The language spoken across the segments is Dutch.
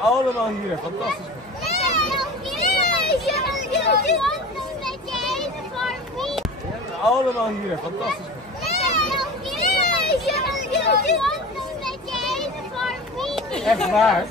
allemaal hier, fantastisch. Allemaal hier, fantastisch. Echt waar?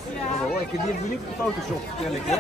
Oh, ik heb hier niet Photoshop, vertel ik je.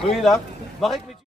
Doe je dat? Mag ik met je...